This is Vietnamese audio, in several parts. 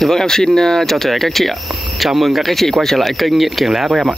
Vâng em xin ờ, chào tất cả các chị ạ. Chào mừng các chị quay trở lại kênh nghiện kiểng lá của em ạ.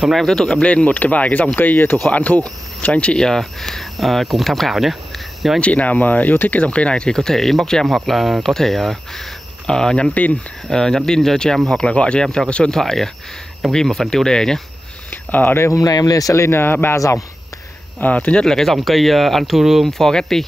Hôm nay em tiếp tục up lên một cái vài cái dòng cây thuộc họ An Thu Cho anh chị uh, cùng tham khảo nhé. Nếu anh chị nào mà yêu thích cái dòng cây này thì có thể inbox cho em hoặc là có thể uh, nhắn tin uh, Nhắn tin cho, cho em hoặc là gọi cho em theo cái số điện thoại uh, em ghi ở phần tiêu đề nhé. Uh, Ở đây hôm nay em lên sẽ lên uh, 3 dòng. Uh, Thứ nhất là cái dòng cây uh, Anthurium Forgetti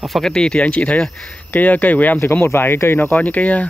À, Forgetti thì anh chị thấy cái ờ, cây của em thì có một vài cái cây nó có những cái ờ,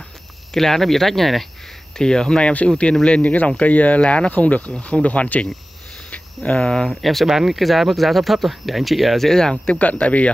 cái lá nó bị rách như này này. Thì ờ, hôm nay em sẽ ưu tiên lên những cái dòng cây lá nó không được không được hoàn chỉnh. À, em sẽ bán cái giá mức giá thấp thấp thôi để anh chị dễ dàng tiếp cận tại vì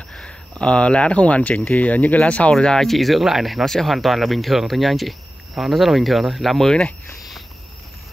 à, lá nó không hoàn chỉnh thì những cái lá sau ra anh chị dưỡng lại này nó sẽ hoàn toàn là bình thường thôi nha anh chị. Đó, nó rất là bình thường thôi lá mới này.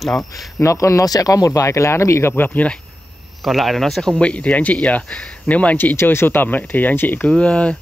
Đó nó nó sẽ có một vài cái lá nó bị gập gập như này còn lại là nó sẽ không bị. Thì anh chị à, nếu mà anh chị chơi sưu tầm ấy thì anh chị cứ à,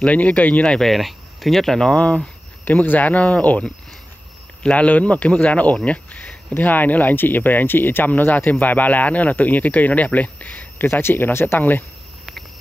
lấy những cái cây như này về này. Thứ nhất là nó cái mức giá nó ổn. Lá lớn mà cái mức giá nó ổn nhé thứ hai nữa là anh chị về anh chị chăm nó ra thêm vài ba lá nữa là tự nhiên cái cây nó đẹp lên. Cái giá trị của nó sẽ tăng lên.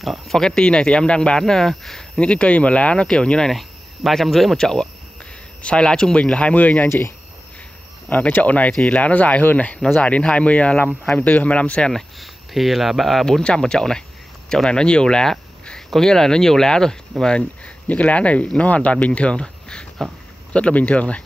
Đó. Forgetti này thì em đang bán uh, những cái cây mà lá nó kiểu như này này ba trăm rưỡi một chậu ạ. Sai lá trung bình là 20 nha anh chị. À, cái chậu này thì lá nó dài hơn này nó dài đến 25 24 25 cm này thì là 400 à, một chậu này. Chậu này nó nhiều lá. Có nghĩa là nó nhiều lá rồi và những cái lá này nó hoàn toàn bình thường thôi. Đó, rất là bình thường này.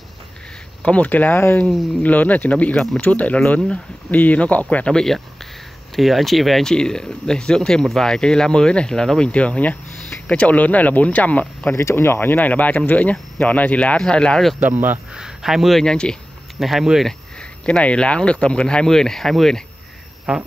Có một cái lá lớn này thì nó bị gập một chút tại nó lớn đi nó cọ quẹt nó bị á. Thì anh chị về anh chị đây dưỡng thêm một vài cái lá mới này là nó bình thường thôi nhé cái chậu lớn này là 400 ạ còn cái chậu nhỏ như này là ba trăm rưỡi nhá. Nhỏ này thì lá lá được tầm à, 20 nha anh chị. Này 20 này. Cái này lá cũng được tầm gần 20 này 20 này. Đó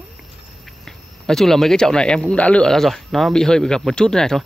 nói chung là mấy cái chậu này em cũng đã lựa ra rồi. Nó bị hơi bị gập một chút thế này thôi.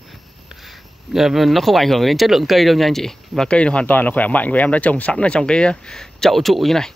Ờ, nó không ảnh hưởng đến chất lượng cây đâu nha anh chị. Và cây hoàn toàn là khỏe mạnh của em đã trồng sẵn ở trong cái ờ, chậu trụ như này.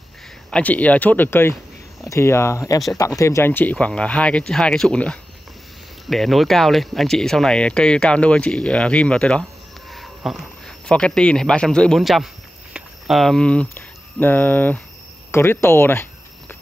Anh chị ờ, chốt được cây thì em sẽ tặng thêm cho anh chị khoảng hai cái hai cái trụ nữa để nối cao lên. Anh chị sau này cây cao đâu anh chị ghim vào tới đó, đó. Forgetti này ba trăm rưỡi bốn trăm. Crystal này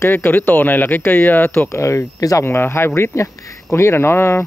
cái crystal này là cái cây ờ, thuộc ờ, cái dòng ờ, hybrid nhé có nghĩa là nó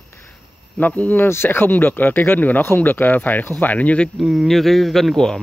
nó cũng sẽ không được cái gân của nó không được phải không phải là như cái như cái gân của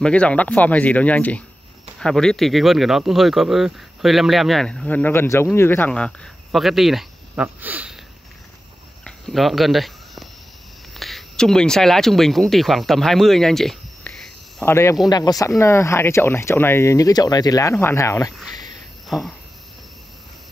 mấy cái dòng đắc form hay gì đâu nha anh chị. Hybrid thì cái gân của nó cũng hơi có hơi lem lem như này, này. nó gần giống như cái thằng Forgetti này. Đó. Đó gần đây. Trung bình sai lá trung bình cũng tỷ khoảng tầm 20 nha anh chị. Ở đây em cũng đang có sẵn hai cái chậu này. Chậu này những cái chậu này thì lá nó hoàn hảo này. Đó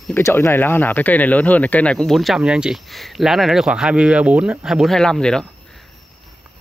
những cái chậu như này lá nào cái cây này lớn hơn này cây này cũng 400 nha anh chị. Lá này nó được khoảng 24 24 25 gì đó.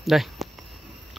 Đây.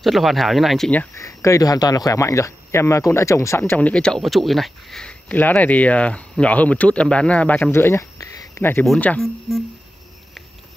Rất là hoàn hảo như này anh chị nhé. Cây thì hoàn toàn là khỏe mạnh rồi. Em à, cũng đã trồng sẵn trong những cái chậu có trụ như này. Cái lá này thì à, nhỏ hơn một chút em bán à, ba trăm rưỡi nhé. cái này thì 400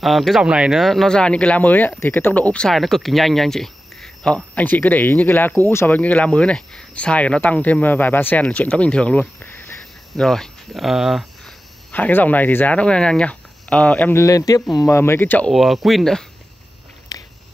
à, cái dòng này nó nó ra những cái lá mới á, thì cái tốc độ úp sai nó cực kỳ nhanh nha anh chị. Đó anh chị cứ để ý những cái lá cũ so với những cái lá mới này. Sai của nó tăng thêm à, vài ba sen là chuyện rất bình thường luôn. Rồi à, hai cái dòng này thì giá nó ngang ngang nhau. À, em lên tiếp mấy cái chậu ờ, Queen nữa.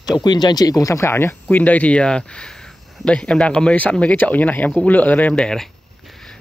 Chậu Queen cho anh chị cùng tham khảo nhé. Queen đây thì ờ, đây em đang có mấy sẵn mấy cái chậu như này em cũng lựa ra đây em để này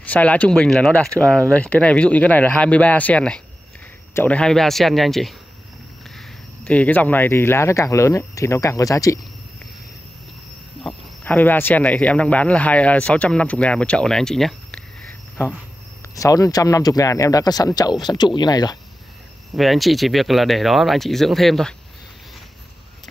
sai lá trung bình là nó đạt à, đây cái này ví dụ như cái này là 23 sen này. Chậu này 23 sen nha anh chị. Thì cái dòng này thì lá nó càng lớn ấy, thì nó càng có giá trị. 23 sen này thì em đang bán là hai 650 ngàn một chậu này anh chị nhé. Đó. 650 ngàn em đã có sẵn chậu sẵn trụ như này rồi. Về anh chị chỉ việc là để đó anh chị dưỡng thêm thôi.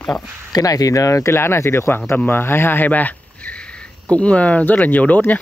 Đó. cái này thì ờ, cái lá này thì được khoảng tầm ờ, 22 23 cũng ờ, rất là nhiều đốt nhé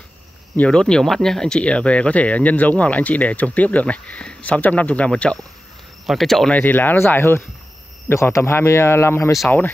nhiều đốt nhiều mắt nhé anh chị về có thể nhân giống hoặc là anh chị để trồng tiếp được này. 650 ngàn một chậu. Còn cái chậu này thì lá nó dài hơn. Được khoảng tầm 25 26 này.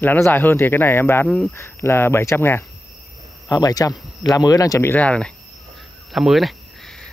Lá nó dài hơn thì cái này em bán là 700 ngàn. Đó, 700 lá mới đang chuẩn bị ra rồi này. Lá mới này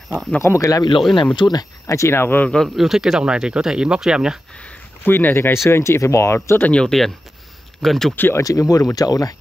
đó, nó có một cái lá bị lỗi này một chút này. Anh chị nào có, có yêu thích cái dòng này thì có thể inbox cho em nhé. Queen này thì ngày xưa anh chị phải bỏ rất là nhiều tiền. Gần chục triệu anh chị mới mua được một chậu này.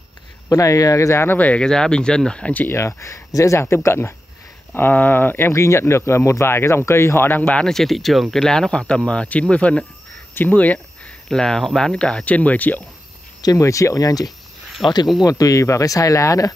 Bữa nay à, cái giá nó về cái giá bình dân rồi. Anh chị uh, dễ dàng tiếp cận rồi. À, em ghi nhận được à, một vài cái dòng cây họ đang bán ở trên thị trường. Cái lá nó khoảng tầm 90 phân ấy, 90 ấy là họ bán cả trên 10 triệu. Trên 10 triệu nha anh chị. Đó thì cũng còn tùy vào cái size lá nữa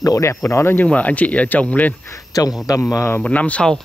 độ đẹp của nó nữa nhưng mà anh chị à, trồng lên trồng khoảng tầm à, một năm sau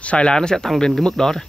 sai lá nó sẽ tăng lên cái mức đó thôi.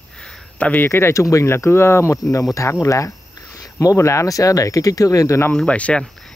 Tại vì cái này trung bình là cứ à, một một tháng một lá. Mỗi một lá nó sẽ đẩy cái kích thước lên từ 5 đến 7 cm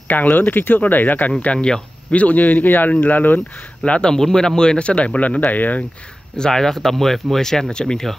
càng lớn thì kích thước nó đẩy ra càng càng nhiều. Ví dụ như những cái lá lớn lá tầm 40 50 nó sẽ đẩy một lần nó đẩy dài ra tầm 10 10 cm là chuyện bình thường.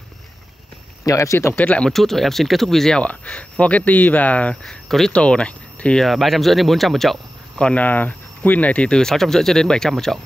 Rồi em xin tổng kết lại một chút rồi em xin kết thúc video ạ. Forgetti và Crystal này thì 350 đến 400 một chậu. Còn uh, Queen này thì từ 650 cho đến 700 một chậu.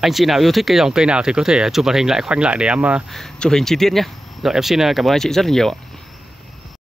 Anh chị nào yêu thích cái dòng cây nào thì có thể chụp màn hình lại, khoanh lại để em à, chụp hình chi tiết nhé. Rồi, em xin à, cảm ơn anh chị rất là nhiều ạ.